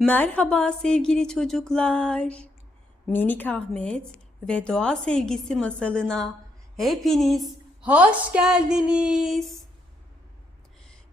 Merhaba sevgili çocuklar. Minik Ahmet ve doğa sevgisi masalına hepiniz hoş geldiniz.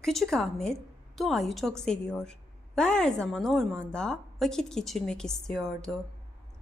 Küçük Ahmet doğayı çok seviyor ve her zaman ormanda vakit geçirmek istiyordu.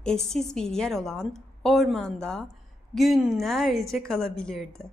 Eşsiz bir yer olan ormanda günlerce kalabilirdi.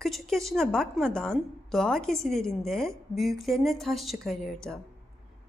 Küçük yaşına bakmadan doğa gezilerinde büyüklerine taş çıkarırdı.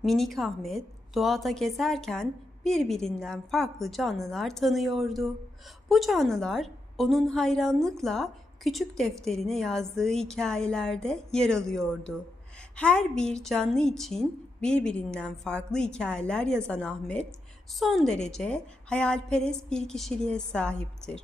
Minik Ahmet doğada gezerken birbirinden farklı canlılar tanıyordu. Bu canlılar onun hayranlıkla küçük defterine yazdığı hikayelerde yer alıyordu. Her bir canlı için birbirinden farklı hikayeler yazan Ahmet son derece hayalperest bir kişiliğe sahiptir.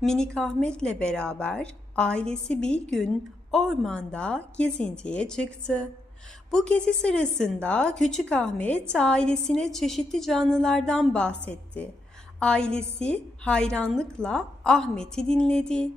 Minik Ahmet'le beraber ailesi bir gün ormanda gezintiye çıktı. Bu gezi sırasında Küçük Ahmet ailesine çeşitli canlılardan bahsetti. Ailesi hayranlıkla Ahmet'i dinledi.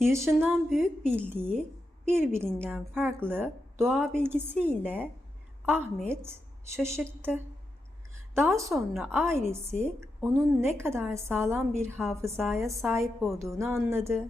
Yaşından büyük bildiği birbirinden farklı doğa bilgisiyle Ahmet şaşırttı. Daha sonra ailesi onun ne kadar sağlam bir hafızaya sahip olduğunu anladı.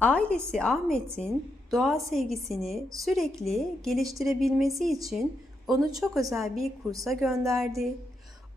Ailesi Ahmet'in doğa sevgisini sürekli geliştirebilmesi için onu çok özel bir kursa gönderdi.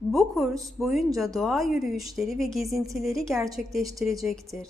Bu kurs boyunca doğa yürüyüşleri ve gezintileri gerçekleştirecektir.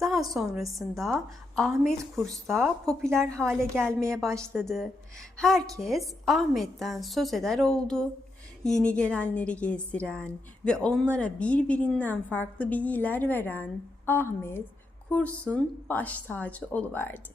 Daha sonrasında Ahmet kursta popüler hale gelmeye başladı. Herkes Ahmet'ten söz eder oldu. Yeni gelenleri gezdiren ve onlara birbirinden farklı bilgiler veren Ahmet kursun baş tacı oluverdi.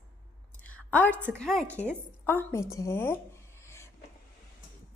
Artık herkes Ahmet'e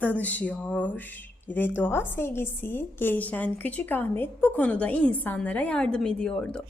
danışıyor ve doğa sevgisi gelişen küçük Ahmet bu konuda insanlara yardım ediyordu.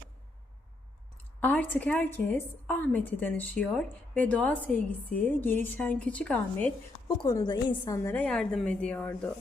Artık herkes Ahmet'e danışıyor ve doğa sevgisi gelişen küçük Ahmet bu konuda insanlara yardım ediyordu.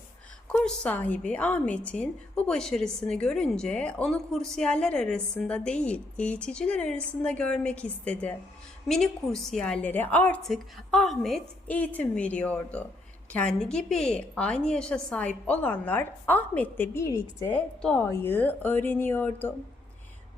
Kurs sahibi Ahmet'in bu başarısını görünce onu kursiyerler arasında değil, eğiticiler arasında görmek istedi. Minik kursiyerlere artık Ahmet eğitim veriyordu. Kendi gibi aynı yaşa sahip olanlar Ahmet'le birlikte doğayı öğreniyordu.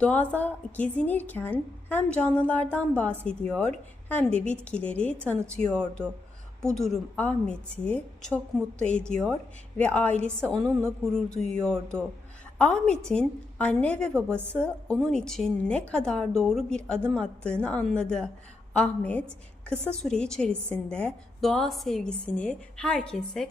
Doğada gezinirken hem canlılardan bahsediyor hem de bitkileri tanıtıyordu. Bu durum Ahmet'i çok mutlu ediyor ve ailesi onunla gurur duyuyordu. Ahmet'in anne ve babası onun için ne kadar doğru bir adım attığını anladı. Ahmet kısa süre içerisinde doğa sevgisini herkese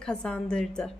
kazandırdı.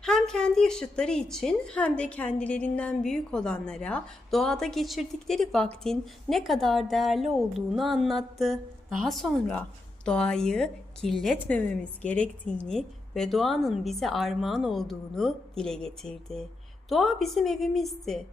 Hem kendi yaşıtları için hem de kendilerinden büyük olanlara doğada geçirdikleri vaktin ne kadar değerli olduğunu anlattı. Daha sonra doğayı kirletmememiz gerektiğini ve doğanın bize armağan olduğunu dile getirdi. Doğa bizim evimizdi.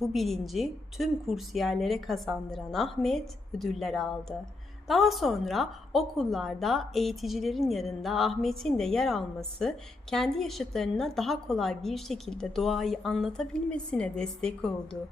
Bu bilinci tüm kursiyerlere kazandıran Ahmet ödüller aldı. Daha sonra okullarda eğiticilerin yanında Ahmet'in de yer alması kendi yaşıtlarına daha kolay bir şekilde doğayı anlatabilmesine destek oldu.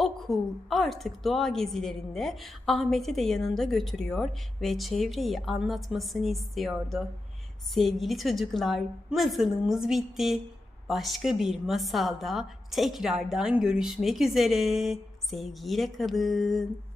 Okul artık doğa gezilerinde Ahmet'i de yanında götürüyor ve çevreyi anlatmasını istiyordu. Sevgili çocuklar, masalımız bitti. Başka bir masalda tekrardan görüşmek üzere. Sevgiyle kalın.